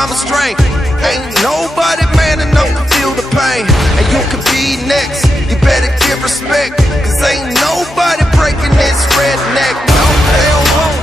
farmer strength. Ain't nobody man enough to feel the pain. And you could be next, you better give respect. Cause ain't nobody breaking this redneck. No, they don't.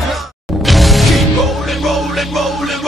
Keep rolling, rolling, rolling, rolling.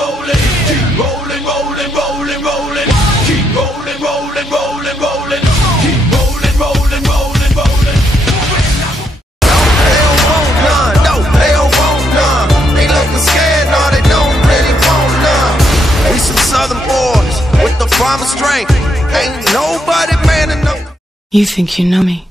Southern boys with the farmer strength. Ain't nobody man enough. You think you know me.